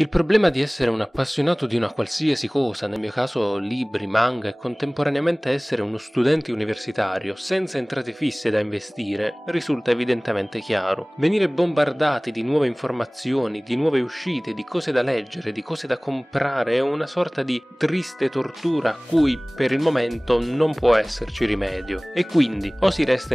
Il problema di essere un appassionato di una qualsiasi cosa, nel mio caso libri, manga, e contemporaneamente essere uno studente universitario senza entrate fisse da investire, risulta evidentemente chiaro. Venire bombardati di nuove informazioni, di nuove uscite, di cose da leggere, di cose da comprare è una sorta di triste tortura a cui per il momento non può esserci rimedio. E quindi o si resta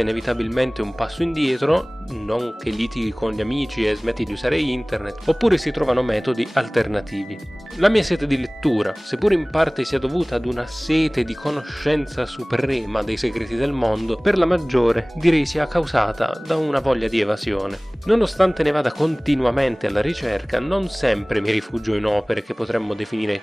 inevitabilmente un passo indietro, non che litighi con gli amici e smetti di usare internet, oppure si trovano metodi alternativi. La mia sete di lettura, seppur in parte sia dovuta ad una sete di conoscenza suprema dei segreti del mondo, per la maggiore direi sia causata da una voglia di evasione. Nonostante ne vada continuamente alla ricerca, non sempre mi rifugio in opere che potremmo definire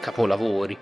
capolavori.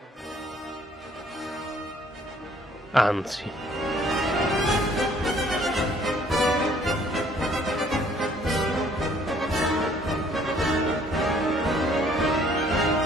Anzi,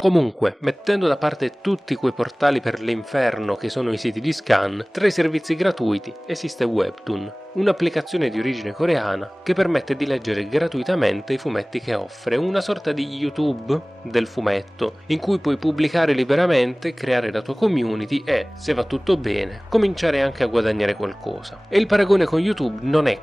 Comunque, mettendo da parte tutti quei portali per l'inferno che sono i siti di scan, tra i servizi gratuiti esiste Webtoon, un'applicazione di origine coreana che permette di leggere gratuitamente i fumetti che offre, una sorta di YouTube del fumetto, in cui puoi pubblicare liberamente, creare la tua community e, se va tutto bene, cominciare anche a guadagnare qualcosa. E il paragone con YouTube non è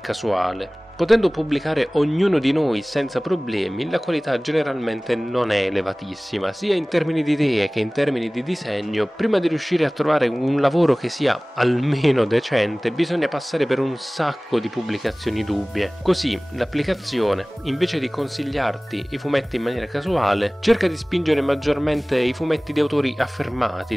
casuale. Potendo pubblicare ognuno di noi senza problemi, la qualità generalmente non è elevatissima, sia in termini di idee che in termini di disegno. Prima di riuscire a trovare un lavoro che sia almeno decente, bisogna passare per un sacco di pubblicazioni dubbie. Così l'applicazione, invece di consigliarti i fumetti in maniera casuale, cerca di spingere maggiormente i fumetti di autori affermati,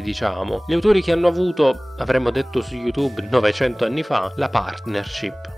diciamo, gli autori che hanno avuto, avremmo detto su YouTube 900 anni fa, la partnership.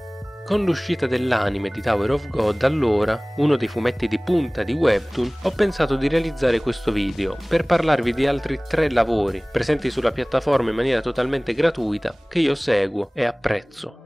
Con l'uscita dell'anime di Tower of God, allora, uno dei fumetti di punta di Webtoon, ho pensato di realizzare questo video per parlarvi di altri tre lavori presenti sulla piattaforma in maniera totalmente gratuita che io seguo e apprezzo.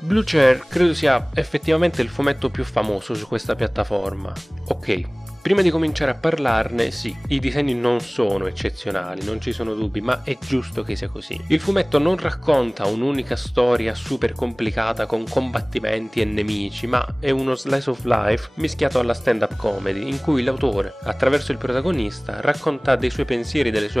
Blue Chair credo sia effettivamente il fumetto più famoso su questa piattaforma. Ok, Prima di cominciare a parlarne, sì, i disegni non sono eccezionali, non ci sono dubbi, ma è giusto che sia così. Il fumetto non racconta un'unica storia super complicata con combattimenti e nemici, ma è uno slice of life mischiato alla stand-up comedy, in cui l'autore, attraverso il protagonista, racconta dei suoi pensieri, delle sue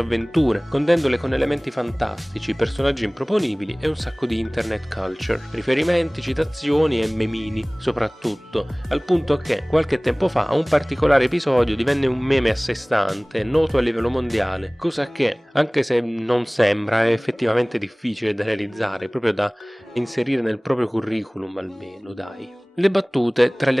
avventure, condendole con elementi fantastici, personaggi improponibili e un sacco di internet culture, riferimenti, citazioni e memini, soprattutto, al punto che qualche tempo fa un particolare episodio divenne un meme a sé stante, noto a livello mondiale, cosa che, anche se non sembra, è effettivamente difficile da realizzare, proprio da inserire nel proprio curriculum almeno, dai. Le battute, tra gli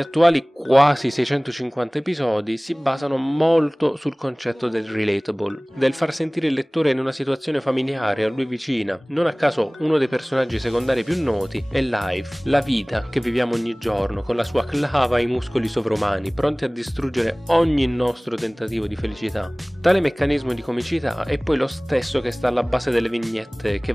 attuali quasi 650 episodi, si basano molto sul concetto del relatable, del far sentire il lettore in una situazione familiare a lui vicina. Non a caso uno dei personaggi secondari più noti è Life, la vita che viviamo ogni giorno, con la sua clava e i muscoli sovrumani, pronti a distruggere ogni nostro tentativo di felicità. Tale meccanismo di comicità è poi lo stesso che sta alla base delle vignette che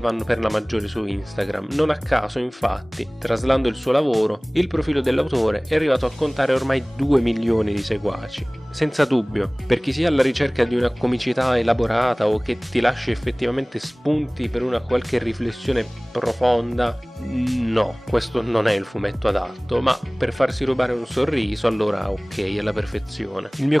vanno per la maggiore su Instagram. Non a caso, infatti, traslando il suo lavoro, il profilo dell'autore è arrivato a contare ormai 2 milioni di seguaci. Senza dubbio, per chi sia alla ricerca di una comicità elaborata o che ti lasci effettivamente spunti per una qualche riflessione profonda, no, questo non è il fumetto adatto, ma per farsi rubare un sorriso, allora ok, è la perfezione. Il mio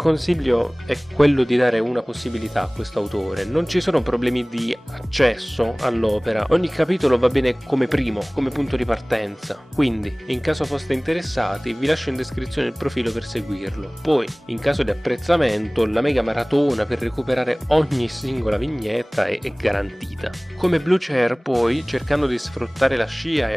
consiglio è quello di dare una possibilità a questo autore. Non ci sono problemi di accesso all'opera, ogni capitolo va bene come primo, come punto di partenza. Quindi, in caso foste interessati, vi lascio in descrizione il profilo per seguirlo. Poi, in caso di apprezzamento, la mega maratona per recuperare ogni singola vignetta è, è garantita. Come Blue Chair, poi, cercando di sfruttare la scia e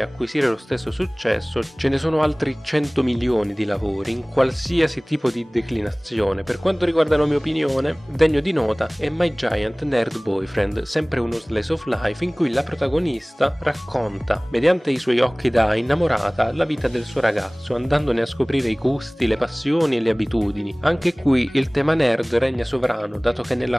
acquisire lo stesso successo, ce ne sono altri 100 milioni di lavori in qualsiasi tipo di declinazione. Per quanto riguarda la mia opinione, degno di nota è My Giant Nerd Boyfriend, sempre uno slice of life in cui la protagonista racconta, mediante i suoi occhi da innamorata, la vita del suo ragazzo, andandone a scoprire i gusti, le passioni e le abitudini. Anche qui il tema nerd regna sovrano, dato che nella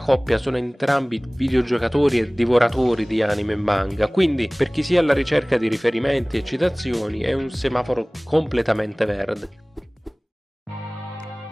coppia sono entrambi videogiocatori e divoratori di anime e manga, quindi per chi sia alla ricerca di riferimenti e citazioni è un semaforo completamente verde.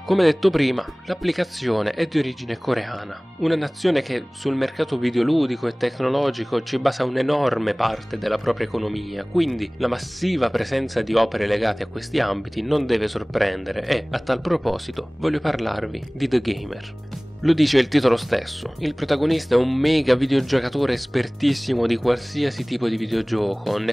Come detto prima, l'applicazione è di origine coreana, una nazione che sul mercato videoludico e tecnologico ci basa un'enorme parte della propria economia, quindi la massiva presenza di opere legate a questi ambiti non deve sorprendere e, a tal proposito, voglio parlarvi di The Gamer. Lo dice il titolo stesso, il protagonista è un mega videogiocatore espertissimo di qualsiasi tipo di videogioco, ne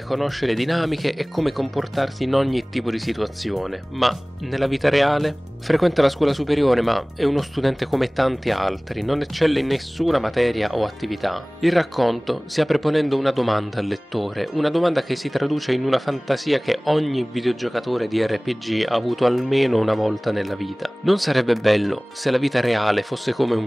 conosce le dinamiche e come comportarsi in ogni tipo di situazione, ma nella vita reale? Frequenta la scuola superiore ma è uno studente come tanti altri, non eccelle in nessuna materia o attività. Il racconto si apre ponendo una domanda al lettore, una domanda che si traduce in una fantasia che ogni videogiocatore di RPG ha avuto almeno una volta nella vita. Non sarebbe bello se la vita reale fosse come un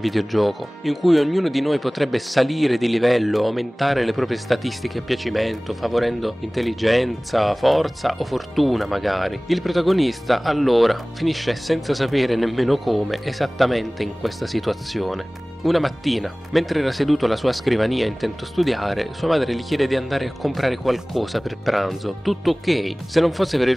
videogioco, in cui ognuno di noi potrebbe salire di livello, aumentare le proprie statistiche a piacimento, favorendo intelligenza, forza o fortuna magari. Il protagonista allora finisce senza sapere nemmeno come esattamente in questa situazione. Una mattina, mentre era seduto alla sua scrivania intento studiare, sua madre gli chiede di andare a comprare qualcosa per pranzo. Tutto ok, se non fosse per il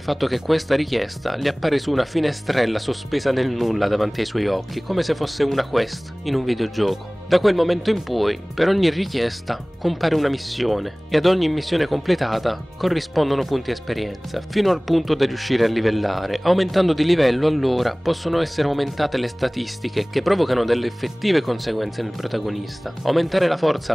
fatto che questa richiesta gli appare su una finestrella sospesa nel nulla davanti ai suoi occhi, come se fosse una quest in un videogioco. Da quel momento in poi, per ogni richiesta, compare una missione e ad ogni missione completata corrispondono punti esperienza, fino al punto da riuscire a livellare. Aumentando di livello allora possono essere aumentate le statistiche che provocano delle effettive conseguenze nel protagonista. Aumentare la forza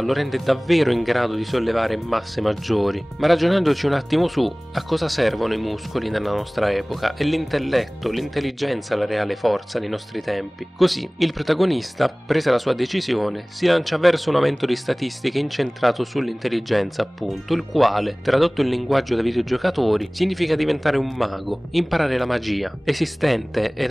lo rende davvero in grado di sollevare masse maggiori, ma ragionandoci un attimo su, a cosa servono i muscoli nella nostra epoca e l'intelletto, l'intelligenza, la reale forza nei nostri tempi. Così il protagonista, presa la sua decisione, azione si lancia verso un aumento di statistiche incentrato sull'intelligenza appunto, il quale, tradotto in linguaggio da videogiocatori, significa diventare un mago, imparare la magia, esistente ed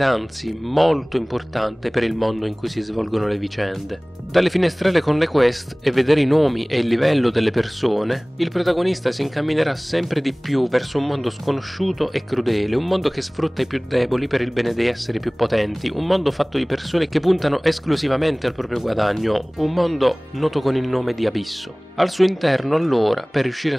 anzi molto importante per il mondo in cui si svolgono le vicende. Dalle finestrelle con le quest e vedere i nomi e il livello delle persone, il protagonista si incamminerà sempre di più verso un mondo sconosciuto e crudele, un mondo che sfrutta i più deboli per il bene dei esseri più potenti, un mondo fatto di persone che puntano esclusivamente al proprio guadagno, un mondo noto con il nome di Abisso. Al suo interno allora, per riuscire a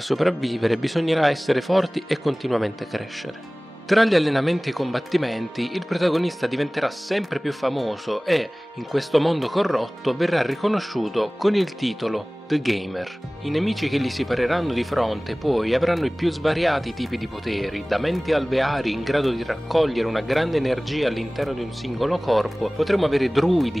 sopravvivere, bisognerà essere forti e continuamente crescere. Tra gli allenamenti e i combattimenti, il protagonista diventerà sempre più famoso e, in questo mondo corrotto, verrà riconosciuto con il titolo The Gamer. I nemici che gli si pareranno di fronte poi avranno i più svariati tipi di poteri, da menti alveari in grado di raccogliere una grande energia all'interno di un singolo corpo, potremo avere druidi,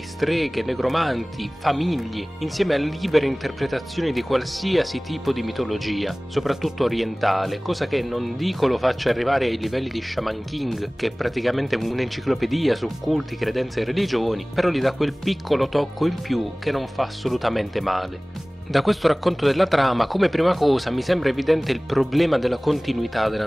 streghe, negromanti, famigli, insieme a libere interpretazioni di qualsiasi tipo di mitologia, soprattutto orientale, cosa che non dico lo faccia arrivare ai livelli di Shaman King, che è praticamente un'enciclopedia su culti, credenze e religioni, però gli dà quel piccolo tocco in più che non fa assolutamente male. Da questo racconto della trama, come prima cosa, mi sembra evidente il problema della continuità della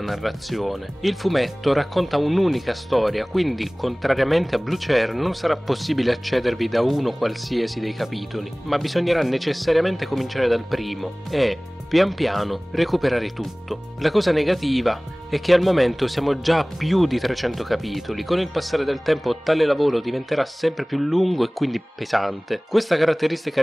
narrazione. Il fumetto racconta un'unica storia, quindi, contrariamente a Blue Chair, non sarà possibile accedervi da uno qualsiasi dei capitoli, ma bisognerà necessariamente cominciare dal primo e, pian piano recuperare tutto. La cosa negativa è che al momento siamo già a più di 300 capitoli, con il passare del tempo tale lavoro diventerà sempre più lungo e quindi pesante. Questa caratteristica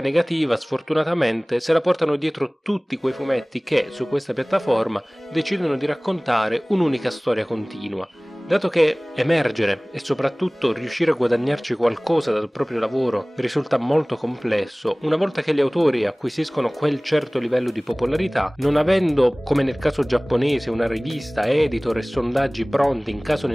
negativa sfortunatamente se la portano dietro tutti quei fumetti che su questa piattaforma decidono di raccontare un'unica storia continua Dato che emergere e soprattutto riuscire a guadagnarci qualcosa dal proprio lavoro risulta molto complesso, una volta che gli autori acquisiscono quel certo livello di popolarità, non avendo, come nel caso giapponese, una rivista, editor e sondaggi pronti in caso di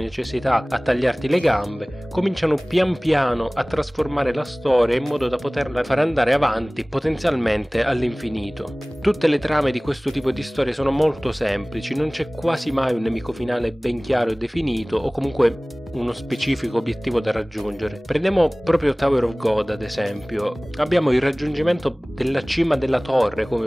necessità a tagliarti le gambe, cominciano pian piano a trasformare la storia in modo da poterla far andare avanti potenzialmente all'infinito. Tutte le trame di questo tipo di storie sono molto semplici, non c'è quasi mai un nemico finale ben chiaro e definito, definito o comunque uno specifico obiettivo da raggiungere. Prendiamo proprio Tower of God ad esempio. Abbiamo il raggiungimento della cima della torre come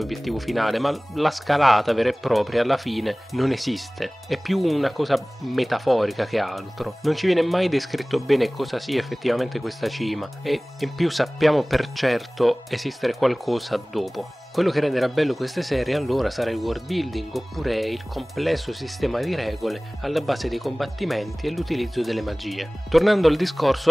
obiettivo finale, ma la scalata vera e propria alla fine non esiste. È più una cosa metaforica che altro. Non ci viene mai descritto bene cosa sia effettivamente questa cima e in più sappiamo per certo esistere qualcosa dopo. Quello che renderà bello queste serie allora sarà il world building oppure il complesso sistema di regole alla base dei combattimenti e l'utilizzo delle magie. Tornando al discorso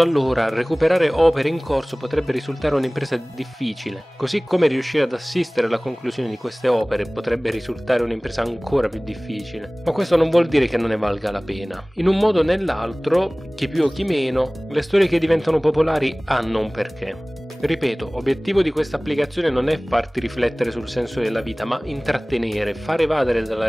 allora, recuperare opere in corso potrebbe risultare un'impresa difficile, così come riuscire ad assistere alla conclusione di queste opere potrebbe risultare un'impresa ancora più difficile. Ma questo non vuol dire che non ne valga la pena. In un modo o nell'altro, chi più o chi meno, le storie che diventano popolari hanno un perché. Ripeto, obiettivo di questa applicazione non è farti riflettere sul senso della vita, ma intrattenere, far evadere dalla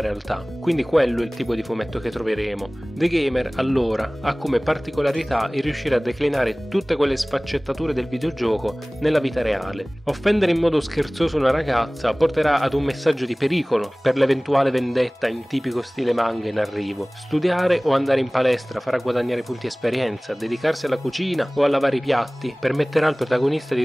realtà. Quindi quello è il tipo di fumetto che troveremo. The Gamer, allora, ha come particolarità il riuscire a declinare tutte quelle sfaccettature del videogioco nella vita reale. Offendere in modo scherzoso una ragazza porterà ad un messaggio di pericolo per l'eventuale vendetta in tipico stile manga in arrivo. Studiare o andare in palestra farà guadagnare punti esperienza, dedicarsi alla cucina o a lavare i piatti permetterà al protagonista di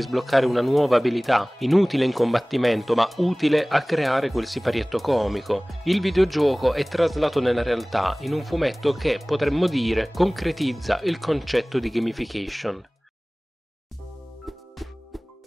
sbloccare una nuova abilità, inutile in combattimento ma utile a creare quel siparietto comico. Il videogioco è traslato nella realtà in un fumetto che, potremmo dire, concretizza il concetto di gamification.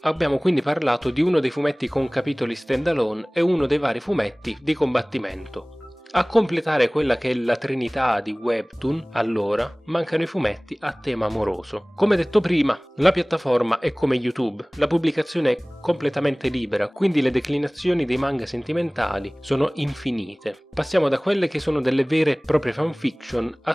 Abbiamo quindi parlato di uno dei fumetti con capitoli standalone e uno dei vari fumetti di combattimento. A completare quella che è la trinità di Webtoon, allora, mancano i fumetti a tema amoroso. Come detto prima, la piattaforma è come YouTube, la pubblicazione è completamente libera, quindi le declinazioni dei manga sentimentali sono infinite. Passiamo da quelle che sono delle vere e proprie fanfiction a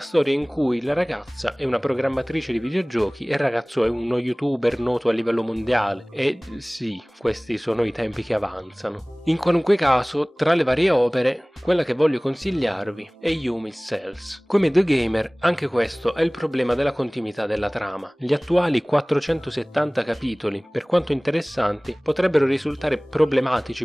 storie in cui la ragazza è una programmatrice di videogiochi e il ragazzo è uno youtuber noto a livello mondiale. E sì, questi sono i tempi che avanzano. In qualunque caso, tra le varie opere, quella che voglio consigliarvi è Yumi Cells. Come The Gamer, anche questo è il problema della continuità della trama. Gli attuali 470 capitoli, per quanto interessanti, potrebbero risultare problematici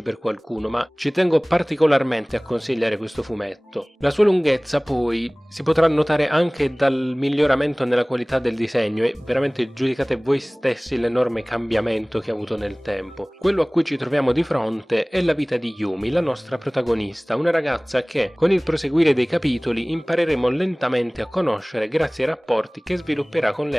per qualcuno, ma ci tengo particolarmente a consigliare questo fumetto. La sua lunghezza, poi, si potrà notare anche dal miglioramento nella qualità del disegno e veramente giudicate voi stessi l'enorme cambiamento che ha avuto nel tempo. Quello a cui ci troviamo di fronte è la vita di Yumi, la nostra protagonista, una ragazza che con il proseguire dei capitoli impareremo lentamente a conoscere grazie ai rapporti che svilupperà con le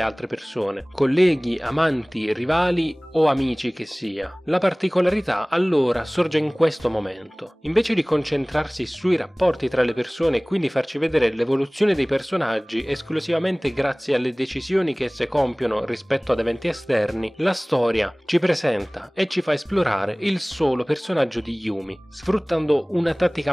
altre persone, colleghi, amanti, rivali o amici che sia. La particolarità allora sorge in questo momento. Invece di concentrarsi sui rapporti tra le persone e quindi farci vedere l'evoluzione dei personaggi esclusivamente grazie alle decisioni che esse compiono rispetto ad eventi esterni, la storia ci presenta e ci fa esplorare il solo personaggio di Yumi, sfruttando una tattica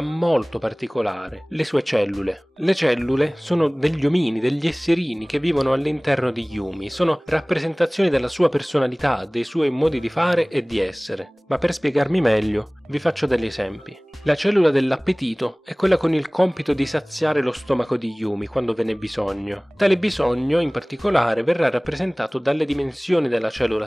molto particolare particolare, le sue cellule. Le cellule sono degli omini, degli esserini che vivono all'interno di Yumi, sono rappresentazioni della sua personalità, dei suoi modi di fare e di essere. Ma per spiegarmi meglio, vi faccio degli esempi. La cellula dell'appetito è quella con il compito di saziare lo stomaco di Yumi quando ve n'è bisogno. Tale bisogno, in particolare, verrà rappresentato dalle dimensioni della cellula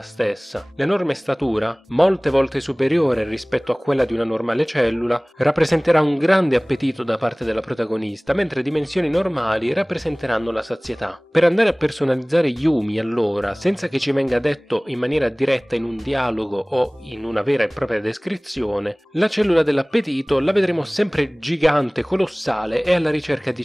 stessa. L'enorme statura, molte volte superiore rispetto a quella di una normale cellula, rappresenterà un grande appetito da parte della protagonista, mentre dimensioni normali rappresenteranno la sazietà. Per andare a personalizzare Yumi, allora, senza che ci venga detto in maniera diretta in un dialogo o in una vera e propria descrizione, la cellula dell'appetito appunto la vedremo sempre gigante, colossale e alla ricerca di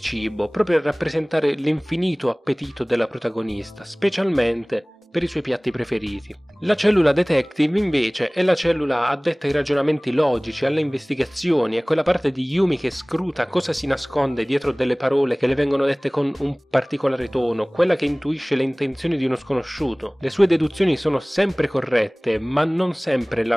cibo, proprio a rappresentare l'infinito appetito della protagonista, specialmente per i suoi piatti preferiti. La cellula detective invece è la cellula addetta ai ragionamenti logici, alle investigazioni, è quella parte di Yumi che scruta cosa si nasconde dietro delle parole che le vengono dette con un particolare tono, quella che intuisce le intenzioni di uno sconosciuto. Le sue deduzioni sono sempre corrette, ma non sempre la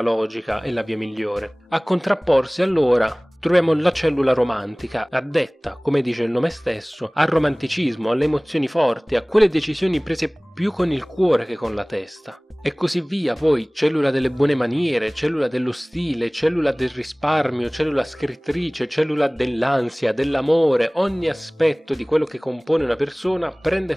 logica è la via migliore. A contrapporsi allora troviamo la cellula romantica, addetta, come dice il nome stesso, al romanticismo, alle emozioni forti, a quelle decisioni prese più con il cuore che con la testa. E così via, poi cellula delle buone maniere, cellula dello stile, cellula del risparmio, cellula scrittrice, cellula dell'ansia, dell'amore, ogni aspetto di quello che compone una persona prende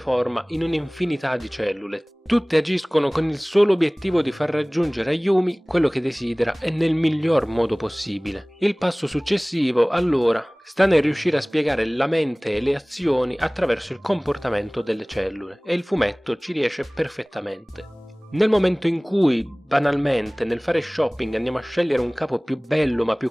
forma in un'infinità di cellule. Tutte agiscono con il solo obiettivo di far raggiungere a Yumi quello che desidera e nel miglior modo possibile. Il passo successivo, allora, sta nel riuscire a spiegare la mente e le azioni attraverso il comportamento delle cellule e il fumetto ci riesce perfettamente. Nel momento in cui, banalmente, nel fare shopping andiamo a scegliere un capo più bello ma più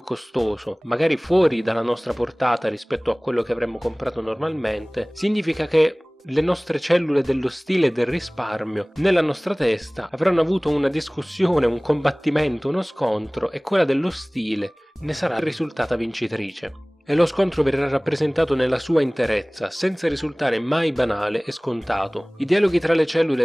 costoso, magari fuori dalla nostra portata rispetto a quello che avremmo comprato normalmente, significa che le nostre cellule dello stile e del risparmio nella nostra testa avranno avuto una discussione, un combattimento, uno scontro e quella dello stile ne sarà risultata vincitrice. E lo scontro verrà rappresentato nella sua interezza, senza risultare mai banale e scontato. I dialoghi tra le cellule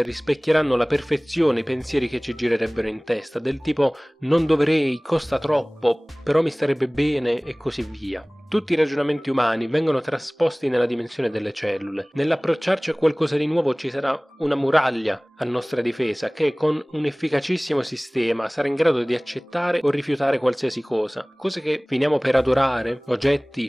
rispecchieranno la perfezione i pensieri che ci girerebbero in testa, del tipo non dovrei, costa troppo, però mi starebbe bene e così via. Tutti i ragionamenti umani vengono trasposti nella dimensione delle cellule. Nell'approcciarci a qualcosa di nuovo ci sarà una muraglia a nostra difesa che con un efficacissimo sistema sarà in grado di accettare o rifiutare qualsiasi cosa. Cose che finiamo per adorare, oggetti,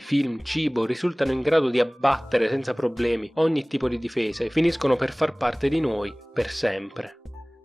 film, cibo, risultano in grado di abbattere senza problemi ogni tipo di difesa e finiscono per far parte di noi per sempre.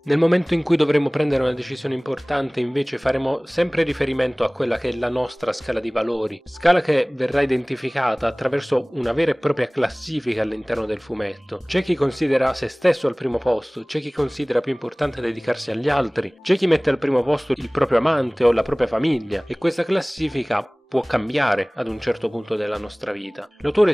Nel momento in cui dovremo prendere una decisione importante, invece, faremo sempre riferimento a quella che è la nostra scala di valori, scala che verrà identificata attraverso una vera e propria classifica all'interno del fumetto. C'è chi considera se stesso al primo posto, c'è chi considera più importante dedicarsi agli altri, c'è chi mette al primo posto il proprio amante o la propria famiglia e questa classifica può cambiare ad un certo punto della nostra vita. L'autore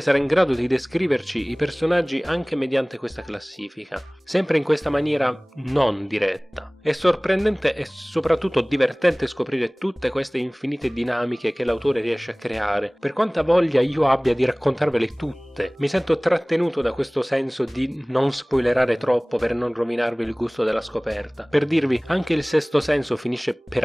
sarà in grado di descriverci i personaggi anche mediante questa classifica, sempre in questa maniera non diretta. È sorprendente e soprattutto divertente scoprire tutte queste infinite dinamiche che l'autore riesce a creare. Per quanta voglia io abbia di raccontarvele tutte, mi sento trattenuto da questo senso di non spoilerare troppo per non rovinarvi il gusto della scoperta. Per dirvi, anche il sesto senso finisce per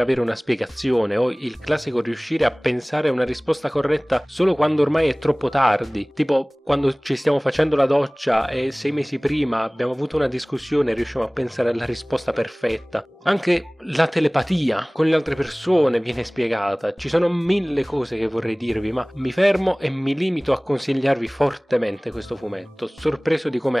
avere una spiegazione o il classico riuscire a pensare dare una risposta corretta solo quando ormai è troppo tardi. Tipo quando ci stiamo facendo la doccia e sei mesi prima abbiamo avuto una discussione e riusciamo a pensare alla risposta perfetta. Anche la telepatia con le altre persone viene spiegata. Ci sono mille cose che vorrei dirvi, ma mi fermo e mi limito a consigliarvi fortemente questo fumetto, sorpreso di come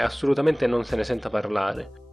assolutamente non se ne senta parlare.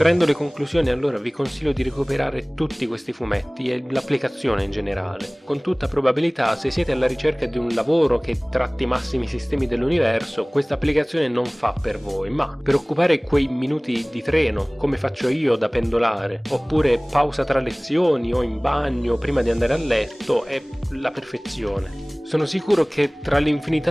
Traendo le conclusioni allora vi consiglio di recuperare tutti questi fumetti e l'applicazione in generale. Con tutta probabilità se siete alla ricerca di un lavoro che tratti i massimi sistemi dell'universo, questa applicazione non fa per voi, ma per occupare quei minuti di treno, come faccio io da pendolare, oppure pausa tra lezioni o in bagno prima di andare a letto, è la perfezione. Sono sicuro che tra l'infinità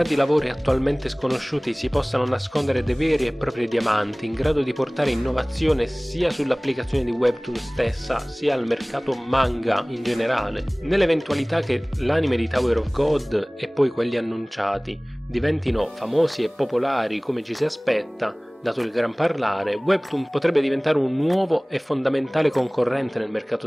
di lavori attualmente sconosciuti si possano nascondere dei veri e propri diamanti in grado di portare innovazione sia sull'applicazione di Webtoon stessa sia al mercato manga in generale. Nell'eventualità che l'anime di Tower of God e poi quelli annunciati diventino famosi e popolari come ci si aspetta, Dato il gran parlare, Webtoon potrebbe diventare un nuovo e fondamentale concorrente nel mercato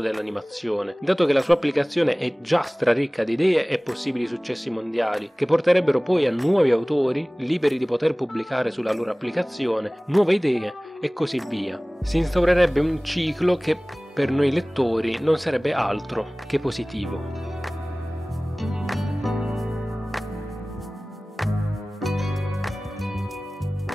dell'animazione, dato che la sua applicazione è già straricca di idee e possibili successi mondiali, che porterebbero poi a nuovi autori, liberi di poter pubblicare sulla loro applicazione, nuove idee e così via. Si instaurerebbe un ciclo che per noi lettori non sarebbe altro che positivo.